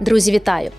Друзі, вітаю!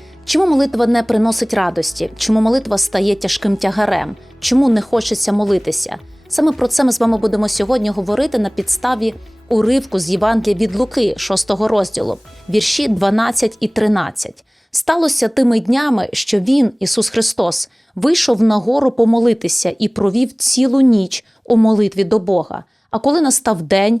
Чому молитва не приносить радості? Чому молитва стає тяжким тягарем? Чому не хочеться молитися? Саме про це ми з вами будемо сьогодні говорити на підставі уривку з Євангелія від Луки, 6 розділу, вірші 12 і 13. Сталося тими днями, що він, Ісус Христос, вийшов на гору помолитися і провів цілу ніч у молитві до Бога. А коли настав день,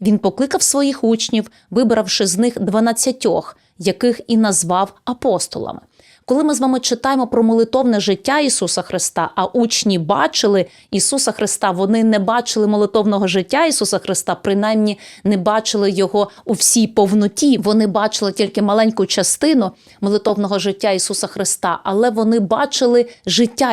він покликав своїх учнів, вибравши з них дванадцятьох, яких і назвав апостолами. Коли ми з вами читаємо про молитовне життя Ісуса Христа, а учні бачили Ісуса Христа, вони не бачили молитовного життя Ісуса Христа, принаймні не бачили його у всій повноті. Вони бачили тільки маленьку частину молитовного життя Ісуса Христа, але вони бачили життя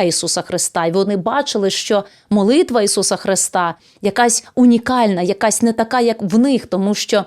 Ісуса Христа, і вони бачили, що молитва Ісуса Христа якась унікальна, якась не така, як в них, тому що.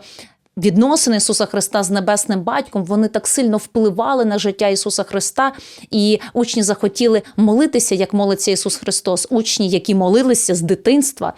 Відносини Ісуса Христа з Небесним Батьком вони так сильно впливали на життя Ісуса Христа, і учні захотіли молитися, як молиться Ісус Христос. Учні, які молилися з дитинства,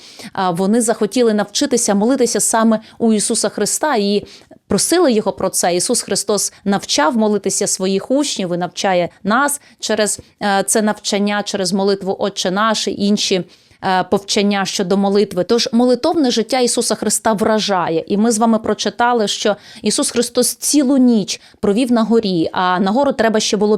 вони захотіли навчитися молитися саме у Ісуса Христа і. Просили його про це. Ісус Христос навчав молитися своїх учнів і навчає нас через е, це навчання, через молитву Отче наш і інші Е, повчання щодо молитви. Тож молитовне життя Ісуса Христа вражає, і ми з вами прочитали, що Ісус Христос цілу ніч провів на горі. А на гору треба ще було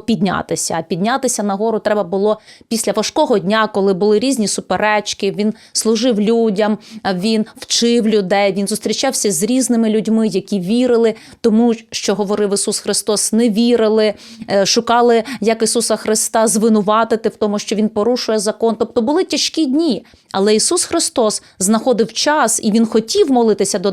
піднятися. А піднятися на гору треба було після важкого дня, коли були різні суперечки. Він служив людям, він вчив людей. Він зустрічався з різними людьми, які вірили, тому що говорив Ісус Христос, не вірили, е, шукали як Ісуса Христа звинуватити в тому, що Він порушує закон. Тобто були тяжкі дні. Але Ісус Христос знаходив час і Він хотів молитися до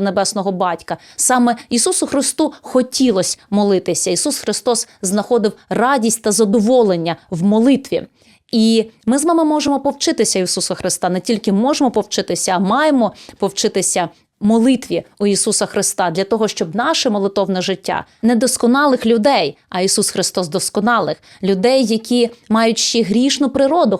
Небесного Батька. Саме Ісусу Христу хотілося молитися. Ісус Христос знаходив радість та задоволення в молитві. І ми з вами можемо повчитися Ісуса Христа. Не тільки можемо повчитися, а маємо повчитися молитві у Ісуса Христа для того, щоб наше молитовне життя недосконалих людей, а Ісус Христос досконалих, людей, які мають ще грішну природу,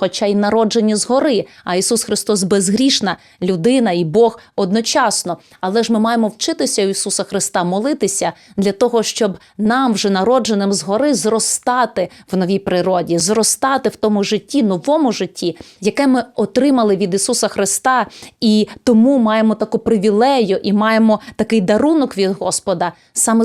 хоча й народжені згори, а Ісус Христос безгрішна людина і Бог одночасно. Але ж ми маємо вчитися у Ісуса Христа молитися для того, щоб нам, вже народженим згори, зростати в новій природі, зростати в тому житті, новому житті, яке ми отримали від Ісуса Христа, і тому маємо таку привілею привілею і маємо такий дарунок від Господа саме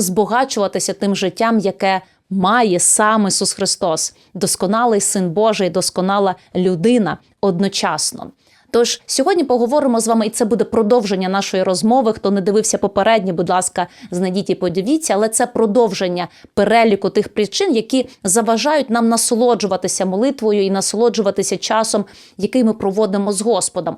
збагачуватися тим життям, яке має сам Ісус Христос, досконалий Син Божий, досконала людина одночасно. Тож сьогодні поговоримо з вами, і це буде продовження нашої розмови. Хто не дивився попередні, будь ласка, знайдіть і подивіться, але це продовження переліку тих причин, які заважають нам насолоджуватися молитвою і насолоджуватися часом, який ми проводимо з Господом.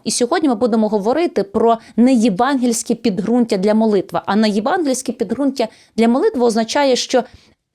І сьогодні ми будемо говорити про неєвангельське підґрунтя для молитви. А неєвангельське підґрунтя для молитви означає, що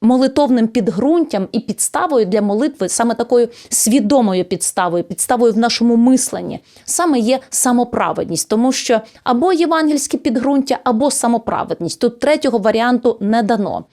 молитовним підґрунтям і підставою для молитви, саме такою свідомою підставою, підставою в нашому мисленні, саме є самоправедність, тому що або євангельське підґрунтя, або самоправедність. Тут третього варіанту не дано.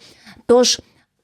Тож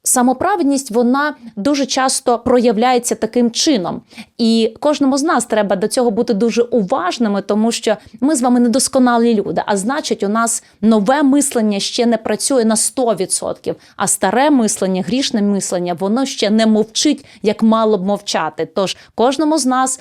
Самоправедність вона дуже часто проявляється таким чином, і кожному з нас треба до цього бути дуже уважними, тому що ми з вами недосконалі люди. А значить, у нас нове мислення ще не працює на 100%, а старе мислення, грішне мислення, воно ще не мовчить, як мало б мовчати. Тож кожному з нас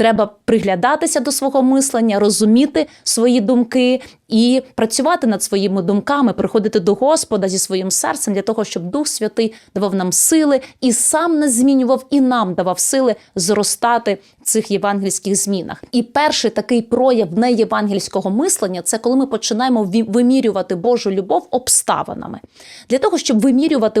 Треба приглядатися до свого мислення, розуміти свої думки і працювати над своїми думками, приходити до Господа зі своїм серцем для того, щоб Дух Святий давав нам сили і сам не змінював, і нам давав сили зростати в цих євангельських змінах. І перший такий прояв неєвангельського мислення це коли ми починаємо вимірювати Божу любов обставинами. Для того, щоб вимірювати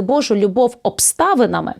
Божу любов обставинами.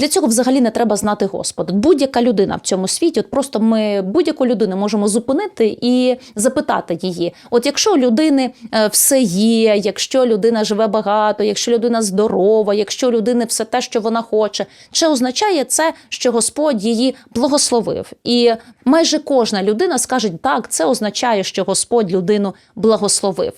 Для цього взагалі не треба знати Господа. Будь-яка людина в цьому світі, от просто ми будь-яку людину можемо зупинити і запитати її: от якщо у людини е, все є, якщо людина живе багато, якщо людина здорова, якщо у людини все те, що вона хоче, чи означає це, що Господь її благословив? І майже кожна людина скаже, так, це означає, що Господь людину благословив.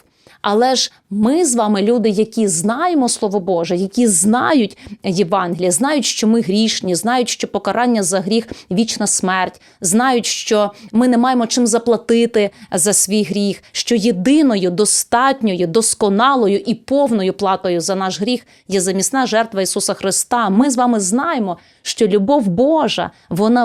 Але ж ми з вами люди, які знаємо Слово Боже, які знають Євангеліє, знають, що ми грішні, знають, що покарання за гріх вічна смерть, знають, що ми не маємо чим заплатити за свій гріх, що єдиною, достатньою, досконалою і повною платою за наш гріх є замісна жертва Ісуса Христа. Ми з вами знаємо, що любов Божа вона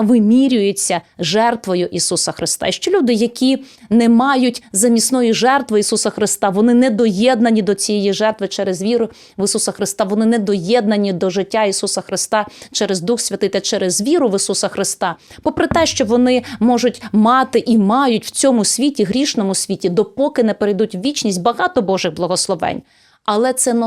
вимірюється жертвою Ісуса Христа. І що люди, які не мають замісної жертви Ісуса Христа, вони не доєднані до цієї жертви через віру в Ісуса Христа. Вони не доєднані до життя Ісуса Христа через Дух Святий та через віру в Ісуса Христа. Попри те, що вони можуть мати і мають в цьому світі, грішному світі, допоки не перейдуть в вічність багато Божих благословень. Але це не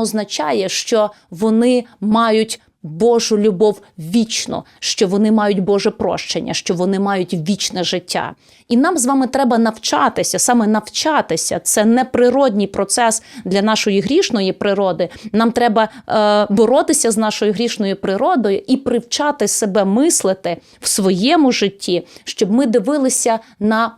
означає, що вони мають Божу любов вічно, що вони мають Боже прощення, що вони мають вічне життя. І нам з вами треба навчатися, саме навчатися. Це не природній процес для нашої грішної природи. Нам треба е, боротися з нашою грішною природою і привчати себе мислити в своєму житті, щоб ми дивилися на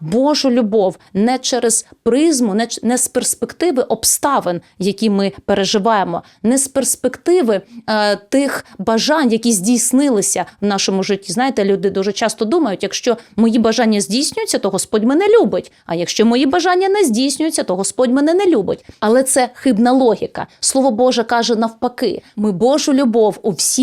Божу любов не через призму, не, не з перспективи обставин, які ми переживаємо, не з перспективи е, тих бажань, які здійснилися в нашому житті. Знаєте, люди дуже часто думають, якщо мої бажання здійснюються, то Господь мене любить. А якщо мої бажання не здійснюються, то Господь мене не любить. Але це хибна логіка. Слово Боже каже навпаки: ми Божу любов у всій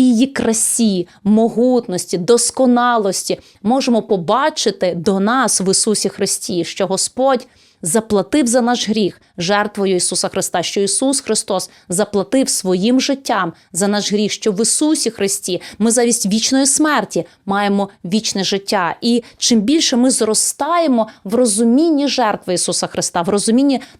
її красі, могутності, досконалості можемо побачити до нас в Ісусі Христі, що Господь заплатив за наш гріх жертвою Ісуса Христа, що Ісус Христос заплатив своїм життям за наш гріх, що в Ісусі Христі ми завість вічної смерті маємо вічне життя. І чим більше ми зростаємо в розумінні жертви Ісуса Христа, в розумінні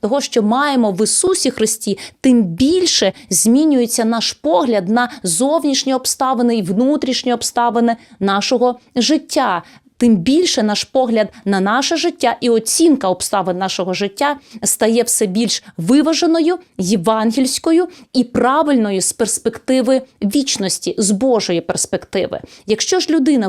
того, що маємо в Ісусі Христі, тим більше змінюється наш погляд на зовнішні обставини і внутрішні обставини нашого життя тим більше наш погляд на наше життя і оцінка обставин нашого життя стає все більш виваженою, євангельською і правильною з перспективи вічності, з Божої перспективи. Якщо ж людина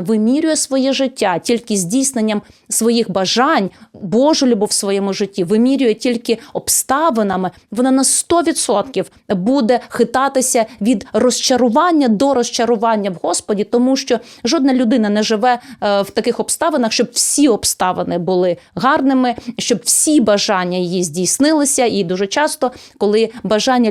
вимірює своє життя тільки здійсненням своїх бажань, Божу любов в своєму житті, вимірює тільки обставинами, вона на 100% буде хитатися від розчарування до розчарування в Господі, тому що жодна людина не живе е, в таких обставинах, щоб всі обставини були гарними, щоб всі бажання її здійснилися. І дуже часто, коли бажання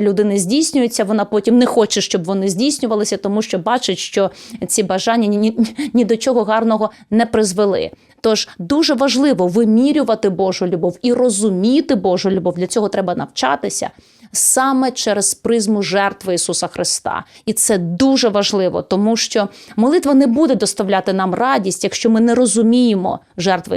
людини здійснюються, вона потім не хоче, щоб вони здійснювалися, тому що бачить, що ці бажання ні, ні, ні до чого гарного не призвели. Тож дуже важливо вимірювати Божу любов і розуміти Божу любов. Для цього треба навчатися саме через призму жертви Ісуса Христа. І це дуже важливо, тому що молитва не буде доставляти нам радість, якщо ми не розуміємо жертви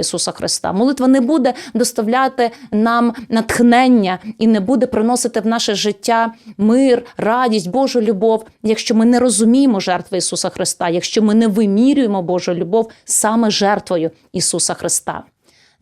Ісуса Христа. Молитва не буде доставляти нам натхнення і не буде приносити в наше життя мир, радість, Божу любов, якщо ми не розуміємо жертви Ісуса Христа, якщо ми не вимірюємо Божу любов саме жертвою Ісуса Христа.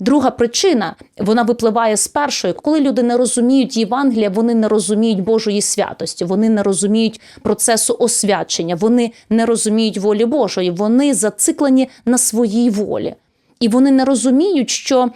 Друга причина вона випливає з першої, коли люди не розуміють Євангелія, вони не розуміють Божої святості, вони не розуміють процесу освячення, вони не розуміють волі Божої, вони зациклені на своїй волі. І вони не розуміють, що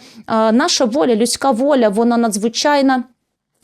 наша воля, людська воля, вона надзвичайна.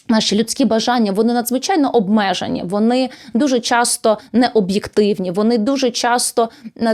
Наші людські бажання вони надзвичайно обмежені, вони дуже часто не об'єктивні, вони дуже часто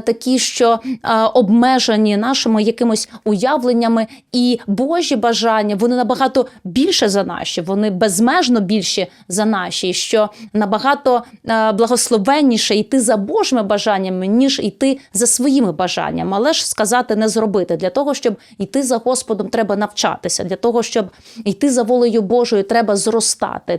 такі, що е, обмежені нашими якимось уявленнями, і Божі бажання вони набагато більше за наші, вони безмежно більші за наші, що набагато е, благословенніше йти за Божими бажаннями, ніж йти за своїми бажаннями. Але ж сказати не зробити для того, щоб йти за Господом, треба навчатися. Для того, щоб йти за волею Божою, треба зростати.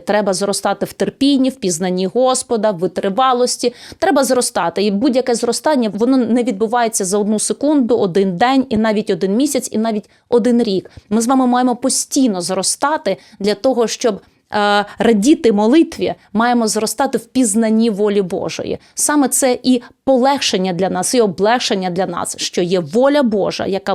Треба зростати в терпінні, в пізнанні Господа, в витривалості. Треба зростати. І будь-яке зростання воно не відбувається за одну секунду, один день, і навіть один місяць, і навіть один рік. Ми з вами маємо постійно зростати для того, щоб. Е, радіти молитві, маємо зростати в пізнанні волі Божої. Саме це і полегшення для нас, і облегшення для нас, що є воля Божа, яка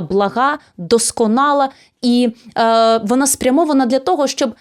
блага, досконала, і е, вона спрямована для того, щоб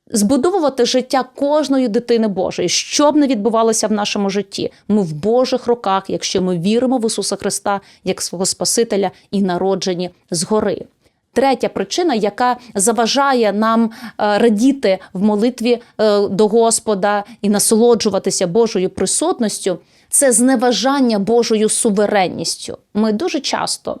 збудовувати життя кожної дитини Божої, що б не відбувалося в нашому житті. Ми в Божих руках, якщо ми віримо в Ісуса Христа як свого Спасителя і народжені згори. Третя причина, яка заважає нам е, радіти в молитві е, до Господа і насолоджуватися Божою присутністю, це зневажання Божою суверенністю. Ми дуже часто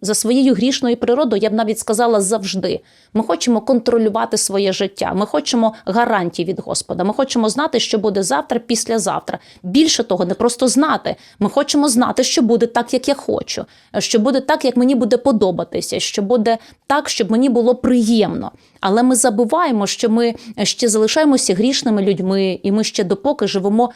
за своєю грішною природою, я б навіть сказала завжди. Ми хочемо контролювати своє життя. Ми хочемо гарантій від Господа. Ми хочемо знати, що буде завтра, післязавтра. Більше того, не просто знати. Ми хочемо знати, що буде так, як я хочу, що буде так, як мені буде подобатися, що буде так, щоб мені було приємно. Але ми забуваємо, що ми ще залишаємося грішними людьми, і ми ще допоки живемо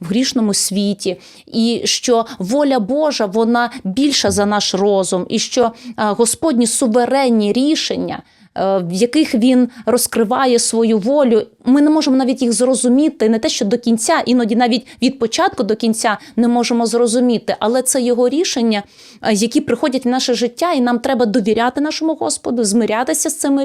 в грішному світі, і що воля Божа вона більша за наш розум, і що Господні суверенні рішення. Е, В яких він розкриває свою волю, ми не можемо навіть їх зрозуміти, не те, що до кінця, іноді навіть від початку до кінця не можемо зрозуміти, але це його рішення, е, які приходять в наше життя, і нам треба довіряти нашому Господу, змирятися з цими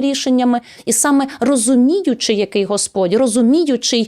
рішеннями, і саме розуміючи, який Господь, розуміючи,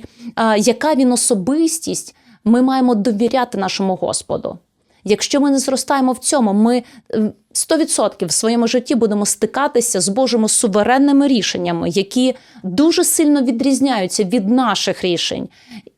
яка він особистість, ми маємо довіряти нашому Господу. Якщо ми не зростаємо в цьому, ми е, 100% в своєму житті будемо стикатися з Божими суверенними рішеннями, які дуже сильно відрізняються від наших рішень.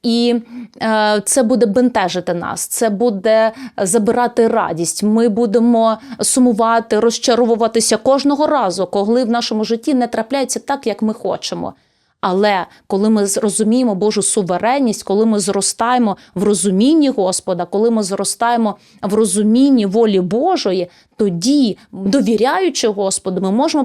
І е, це буде бентежити нас, це буде забирати радість. Ми будемо сумувати, розчаровуватися кожного разу, коли в нашому житті не трапляється так, як ми хочемо. Але коли ми розуміємо Божу суверенність, коли ми зростаємо в розумінні Господа, коли ми зростаємо в розумінні волі Божої, тоді, довіряючи Господу, ми можемо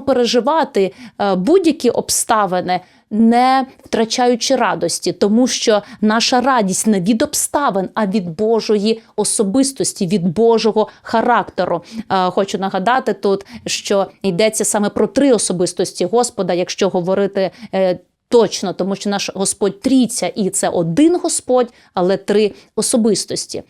переживати е, будь-які обставини. Не втрачаючи радості, тому що наша радість не від обставин, а від Божої особистості, від Божого характеру. Е, Хочу нагадати тут, що йдеться саме про три особистості Господа, якщо говорити е, Точно, тому що наш Господь трійця, і це один Господь, але три особистості.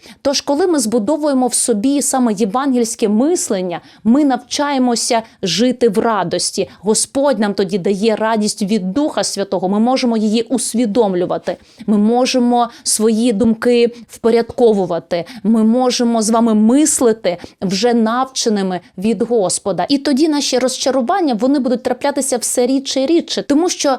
Тож, коли ми збудовуємо в собі саме євангельське мислення, ми навчаємося жити в радості. Господь нам тоді дає радість від Духа Святого. Ми можемо її усвідомлювати. Ми можемо свої думки впорядковувати. Ми можемо з вами мислити вже навченими від Господа. І тоді наші розчарування вони будуть траплятися все рідше і рідше, тому що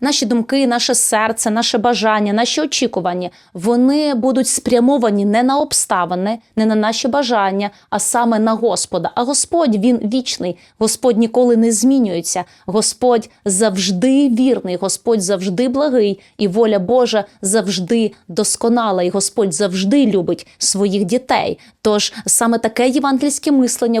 наші думки, наше серце, наше бажання, наші очікування вони будуть спрямовані не на обставини, не на наші бажання, а саме на Господа. А Господь він вічний. Господь ніколи не змінюється. Господь завжди вірний, Господь завжди благий, і воля Божа завжди досконала, і Господь завжди любить своїх дітей. Тож саме таке євангельське мислення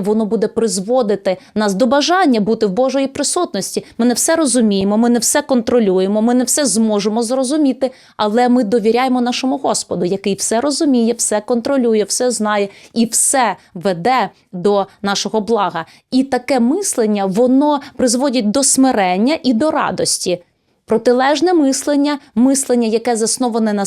воно буде призводити нас до бажання бути в Божої присутності. Ми не все розуміємо, ми не все контролюємо, ми не все зможемо зрозуміти, але ми довіряємо нашому Господу, який все розуміє, все контролює, все знає і все веде до нашого блага. І таке мислення воно призводить до смирення і до радості. Протилежне мислення, мислення, яке засноване на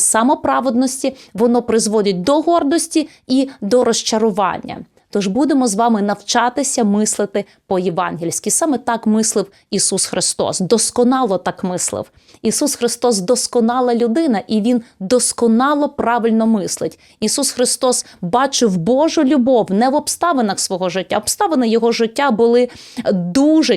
самоправедності, воно призводить до гордості і до розчарування. Тож будемо з вами навчатися мислити по-євангельськи. Саме так мислив Ісус Христос. Досконало так мислив. Ісус Христос досконала людина, і Він досконало правильно мислить. Ісус Христос бачив Божу любов не в обставинах свого життя. Обставини його життя були дуже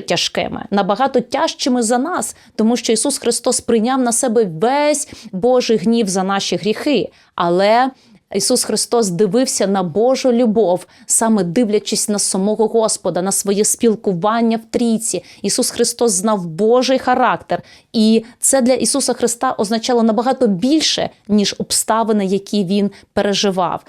тяжкими, набагато тяжчими за нас, тому що Ісус Христос прийняв на себе весь Божий гнів за наші гріхи. Але Ісус Христос дивився на Божу любов, саме дивлячись на самого Господа, на своє спілкування в трійці. Ісус Христос знав Божий характер, і це для Ісуса Христа означало набагато більше, ніж обставини, які він переживав.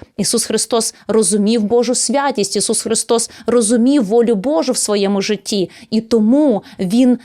Ісус Христос розумів Божу святість, Ісус Христос розумів волю Божу в своєму житті, і тому він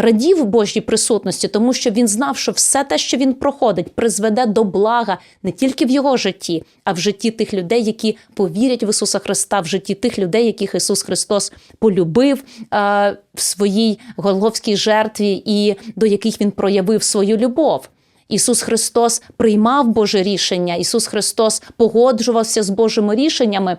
радів Божій присутності, тому що він знав, що все те, що він проходить, призведе до блага не тільки в його житті, а в житті тих людей, які повірять в Ісуса Христа, в житті тих людей, яких Ісус Христос полюбив е, в своїй Голговській жертві, і до яких він проявив свою любов. Ісус Христос приймав Боже рішення. Ісус Христос погоджувався з Божими рішеннями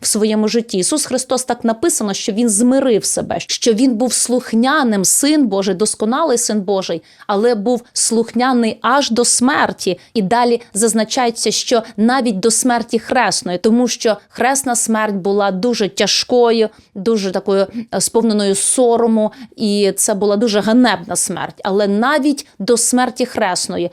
в своєму житті. Ісус Христос так написано, що Він змирив себе, що Він був слухняним, син Божий, досконалий син Божий, але був слухняний аж до смерті. І далі зазначається, що навіть до смерті хресної, тому що хресна смерть була дуже тяжкою, дуже такою е, сповненою сорому, і це була дуже ганебна смерть. Але навіть до смерті хресної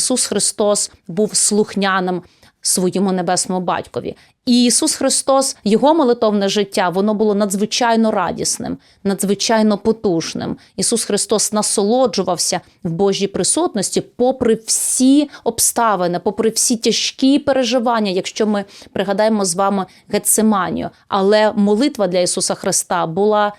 Ісус Христос був слухняним своєму небесному батькові. І Ісус Христос, його молитовне життя, воно було надзвичайно радісним, надзвичайно потужним. Ісус Христос насолоджувався в Божій присутності, попри всі обставини, попри всі тяжкі переживання, якщо ми пригадаємо з вами Гециманію. Але молитва для Ісуса Христа була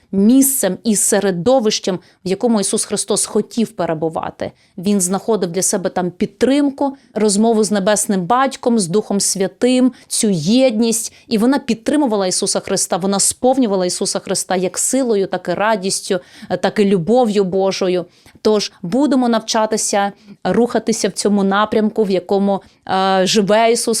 місцем і середовищем, в якому Ісус Христос хотів перебувати. Він знаходив для себе там підтримку, розмову з небесним батьком, з Духом Святим, цю єдність, і вона підтримувала Ісуса Христа. Вона сповнювала Ісуса Христа як силою, так і радістю, так і любов'ю Божою. Тож будемо навчатися рухатися в цьому напрямку, в якому е, живе Ісус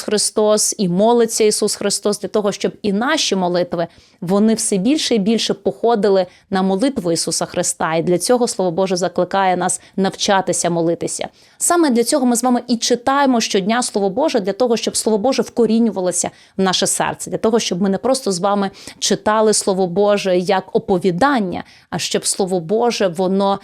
Христос і молиться Ісус Христос, для того, щоб і наші молитви вони все більше і більше походили на молитву Ісуса Христа. І для цього Слово Боже закликає нас навчатися молитися. Саме для цього ми з вами і читаємо щодня Слово Боже, для того, щоб Слово Боже вкорінювалося в наше серце, для того, щоб ми не просто з вами читали Слово Боже як оповідання, а щоб Слово Боже воно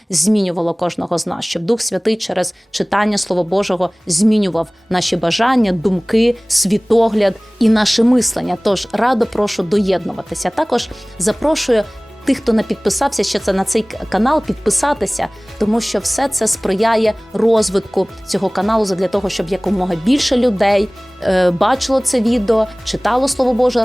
змінювало кожного з нас, щоб Дух Святий через читання Слова Божого змінював наші бажання, думки, світогляд і наше мислення. Тож радо прошу доєднуватися. Також запрошую. Тих, хто не підписався ще це на цей канал, підписатися, тому що все це сприяє розвитку цього каналу для того, щоб якомога більше людей е, бачило це відео, читало Слово Боже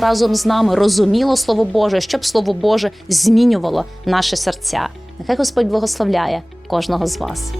разом з нами, розуміло Слово Боже, щоб Слово Боже змінювало наші серця. Нехай Господь благословляє кожного з вас.